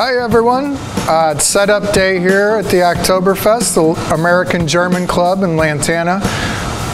Hi everyone. Uh, it's setup day here at the Oktoberfest, the American German Club in Lantana.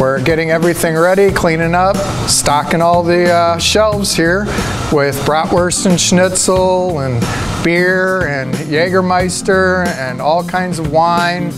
We're getting everything ready, cleaning up, stocking all the uh, shelves here with bratwurst and schnitzel and beer and Jägermeister and all kinds of wine,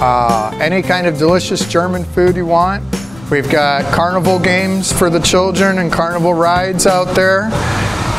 uh, any kind of delicious German food you want. We've got carnival games for the children and carnival rides out there.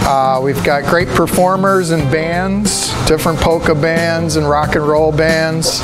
Uh, we've got great performers and bands, different polka bands and rock and roll bands.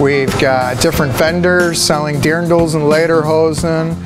We've got different vendors selling dirndls and lederhosen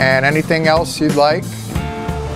and anything else you'd like.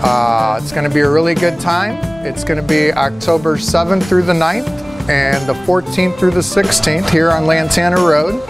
Uh, it's going to be a really good time. It's going to be October 7th through the 9th and the 14th through the 16th here on Lantana Road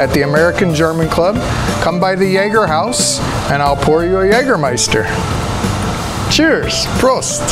at the American German Club. Come by the Jaeger House and I'll pour you a Jägermeister. Cheers! Prost!